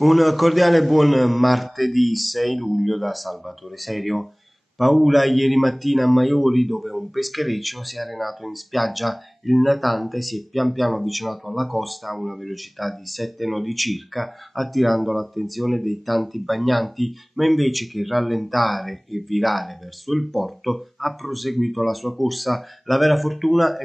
Un cordiale buon martedì 6 luglio da Salvatore Serio. Paura ieri mattina a Maiori dove un peschereccio si è arenato in spiaggia. Il natante si è pian piano avvicinato alla costa a una velocità di 7 nodi circa, attirando l'attenzione dei tanti bagnanti, ma invece che rallentare e virare verso il porto ha proseguito la sua corsa. La vera fortuna è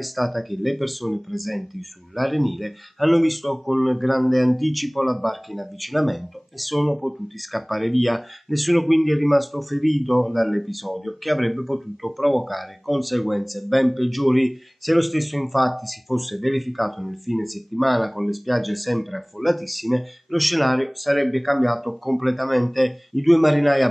stata che le persone presenti sull'arenile hanno visto con grande anticipo la barca in avvicinamento e sono potuti scappare via. Nessuno quindi è rimasto ferito dall'episodio episodio che avrebbe potuto provocare conseguenze ben peggiori se lo stesso infatti si fosse verificato nel fine settimana con le spiagge sempre affollatissime, lo scenario sarebbe cambiato completamente. I due marinai a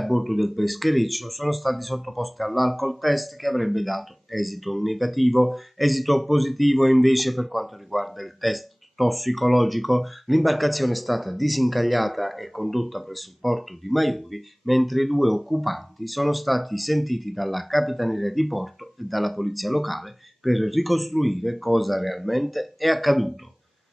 bordo del peschereccio sono stati sottoposti all'alcol test che avrebbe dato esito negativo, esito positivo invece per quanto riguarda il test tossicologico, l'imbarcazione è stata disincagliata e condotta presso il porto di Maiuri, mentre i due occupanti sono stati sentiti dalla Capitaneria di Porto e dalla polizia locale per ricostruire cosa realmente è accaduto.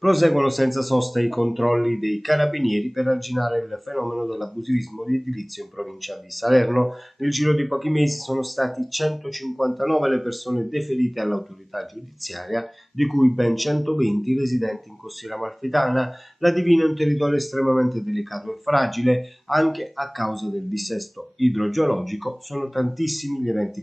Proseguono senza sosta i controlli dei carabinieri per arginare il fenomeno dell'abusivismo di edilizio in provincia di Salerno. Nel giro di pochi mesi sono stati 159 le persone deferite all'autorità giudiziaria, di cui ben 120 residenti in Costiera Malfitana. La Divina è un territorio estremamente delicato e fragile, anche a causa del dissesto idrogeologico. Sono tantissimi gli eventi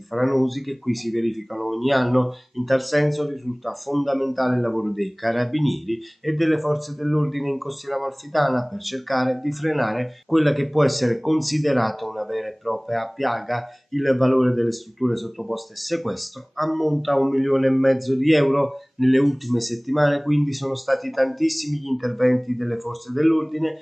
franosi che qui si verificano ogni anno. In tal senso risulta fondamentale il lavoro dei carabinieri e delle forze dell'ordine in costiera amalfitana per cercare di frenare quella che può essere considerata una vera e propria piaga. Il valore delle strutture sottoposte a sequestro ammonta a un milione e mezzo di euro. Nelle ultime settimane quindi sono stati tantissimi gli interventi delle forze dell'ordine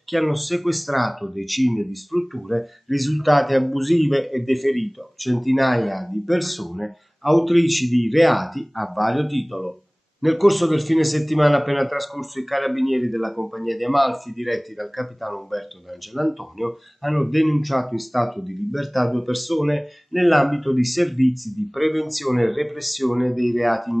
che hanno sequestrato decine di strutture risultate abusive e deferito centinaia di persone autrici di reati a vario titolo. Nel corso del fine settimana appena trascorso i carabinieri della compagnia di Amalfi, diretti dal capitano Umberto D'Angelo Antonio, hanno denunciato in stato di libertà due persone nell'ambito di servizi di prevenzione e repressione dei reati in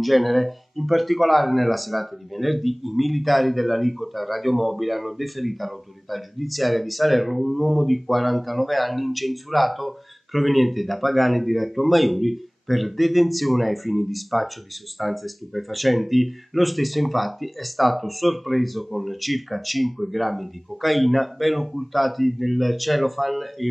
genere. In particolare nella serata di venerdì i militari dell'aliquota radiomobile hanno deferito all'autorità giudiziaria di Salerno un uomo di 49 anni incensurato proveniente da Pagani diretto a Maiuri per detenzione ai fini di spaccio di sostanze stupefacenti. Lo stesso infatti è stato sorpreso con circa 5 grammi di cocaina ben occultati nel celofan e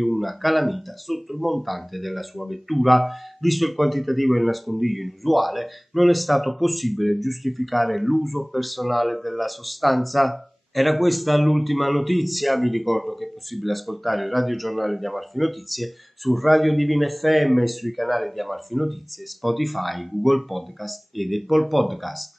una calamita sotto il montante della sua vettura. Visto il quantitativo e il nascondiglio inusuale, non è stato possibile giustificare l'uso personale della sostanza era questa l'ultima notizia, vi ricordo che è possibile ascoltare il radiogiornale di Amalfi Notizie su Radio Divina FM e sui canali di Amalfi Notizie, Spotify, Google Podcast ed Apple Podcast.